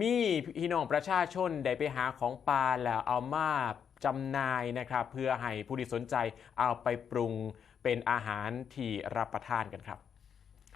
มีพี่น้องประชาชนได้ไปหาของปลาแล้วเอามาจำหน่ายนะครับ เพื่อให้ผู้ที่สนใจเอาไปปรุงเป็นอาหารที่รับประทานกันครับ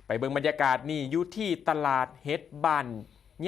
ไปเบิ่งบรรยากาศนี่อยู่ที่ตลาดเฮ็ดบ้าน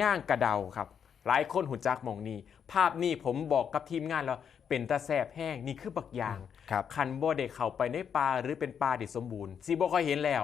ย่างกระเดาครับ หลายคนหุ่นจักมองนี้ภาพนี่ผมบอกกับทีมงานแล้ว เป็นตาแสบแห้งนี่คือบักยางครับคันบ่ได้เข้าไปในป่าหรือเป็นป่าที่สมบูรณ์สิบ่ค่อยเห็นแล้ว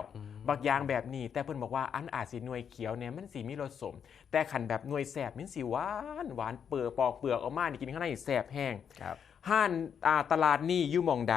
บักยางแบบนี้ แต่เพิ่นบอกว่าอันอาจสิหน่วยเขียวเนี่ยมันสิมีรสสม แต่คันแบบหน่วยแสบมันสิหวานหวานเปลือกปอกเปลือกออกมานี่กินข้างในนี่แสบแห้งครับห้านอ่าตลาดนี่อยู่หมองใด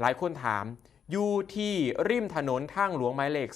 หลายคนถามอยู่ที่ริมถนนทางหลวงหมายเลข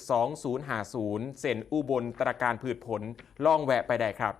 2050 เส้นอุบลตราการพืชผลลองแวะไปได้ครับ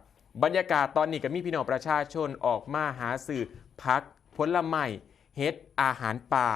บรรยากาศตอนนี้ก็มีพี่น้องประชาชนออกมาหาสื่อพัก ผลไม้เฮ็ดอาหารป่า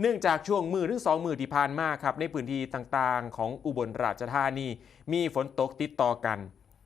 เนื่องจากช่วงมือหรือสองมือที่ผ่านมาครับในพื้นที่ต่างๆ ของอุบลราชธานีมีฝนตกติดต่อกัน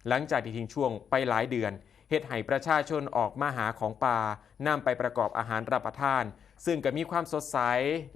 หลังจากที่ทิ้งช่วงไปหลายเดือนเฮ็ดให้ประชาชนออกมาหาของป่านำไปประกอบอาหารรับประทาน ซึ่งก็มีความสดใส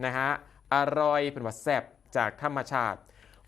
นะฮะอร่อยเป็นว่าแซ่บจากธรรมชาติ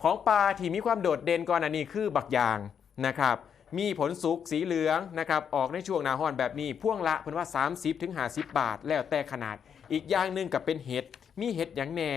ของปลาที่มีความโดดเด่นก่อนอันนี้คือบักยางนะครับ มีผลสุกสีเหลืองนะครับออกในช่วงหนาฮ้อนแบบนี้พ่วงละเป็นว่า 30ถึง50บาท แล้วแต่ขนาด อีกอย่างหนึ่งกับเป็นเห็ดมีเห็ดหยังแหน่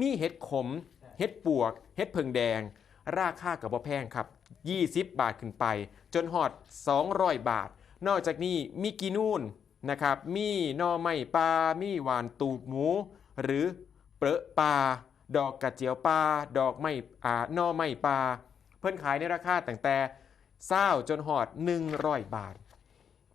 มีเห็ดขม เห็ดปวก เห็ดเพิงแดง ราคากับบ่แพงครับ 20 บาทขึ้นไป จนหอด 200 บาท นอกจากนี้มีกีนูนนะครับ มีนอไม้ปลา มีหวานตูบหมู หรือเปรอะปลา ดอกกระเจียวปลา ดอกไม้อ่านอไม้ปลา เพิ่นขายในราคาตั้งแต่ เศร้าจนหอด 100 บาท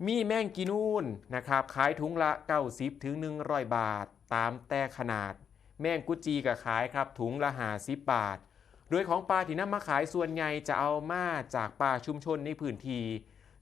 มีแมงกีนูนนะครับขายถุงละ 90ถึง100 บาท ตามแต่ขนาด แมงกุจีก็ขายครับถุงละ50บาท โดยของปลาที่นำมาขายส่วนใหญ่จะเอามาจากปลาชุมชนในพื้นที่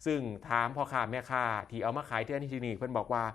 ซึ่งถามพ่อค้าแม่ค้าที่เอามาขายที่อันที่นี่เพิ่นบอกว่า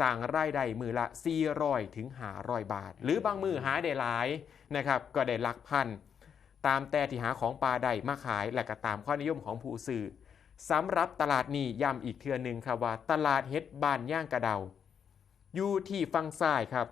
สั่งไรายได้มือละ400ถึง500 บาท หรือบางมือหาได้หลายนะครับก็ได้หลักพัน ตามแต่ที่หาของปลาได้มาขายและก็ตามความนิยมของผู้ซื้อสำหรับตลาดนี้ย้ำอีกเทือหนึ่งครับว่า ตลาดเฮ็ดบ้านย่างกระเดา อยู่ที่ฝั่งซ้ายครับ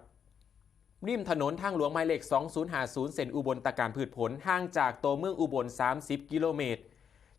ริมถนนทางหลวงหมายเลข 2050 เส้นอุบลตะการพืชผลห่างจากตัวเมืองอุบล 30 กิโลเมตร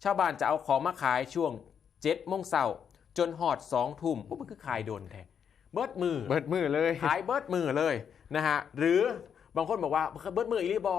ชาวบ้านจะเอาของมาขายช่วง7โมงเช้าจนหอด 2 ทุ่มโอ้มันคือขายโดนแท้เบิดมือเบิดมือเลยขายเบิร์ดมือเลยนะฮะหรือบางคนบอกว่าเบิร์ดมืออีหลีบอ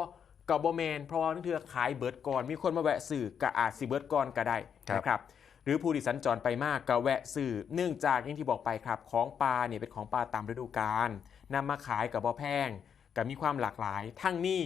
กับบแมนเพราะว่านั่นคือขายเบิร์ดก่อนมีคนมาแวะสื่อกะอาจสิเบิร์ดก่อนก็ได้ครับนะครับหรือผู้ที่สัญจรไปมากก็แวะสื่อ เนื่องจากอย่างที่บอกไปครับของปลาเนี่ยเป็นของปลาตามฤดูกาลนำมาขายกับบ่แพงกับมีความหลากหลาย ทั้งนี้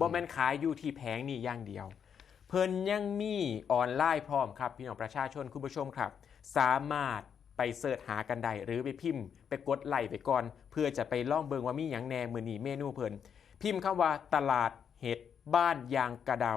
บ่แมนขายอยู่ที่แผงนี่อย่างเดียว เพิ่นยังมีออนไลน์พร้อมครับพี่น้องประชาชนคุณผู้ชมครับ สามารถไปเสิร์ชหากันได้หรือไปพิมพ์ ไปกดไลค์ไปก่อน เพื่อจะไปล่องเบิงว่ามีอย่างแหนมือนีเมนูเพิ่นพิมพ์คำว่าตลาด เห็ดบ้านยางกระเดา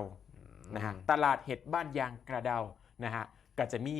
นะฮะตลาดเห็ดบ้านยางกระเดานะฮะก็จะมี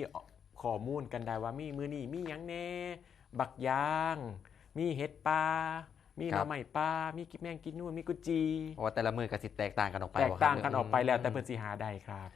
ข้อมูลกันได้ว่ามีมือนีมีอย่างแหน่ บักยาง มีเห็ดปลา มีหครัน่อบไม้ปลา มีกิแมงกินนู่นมีกุจีเพราะว่าแต่ละมือก็สิแตกต่างกันออกไปแตกบ่ครับต่างกันออกไปแล้วแต่เพิ่นสิหาได้ครับ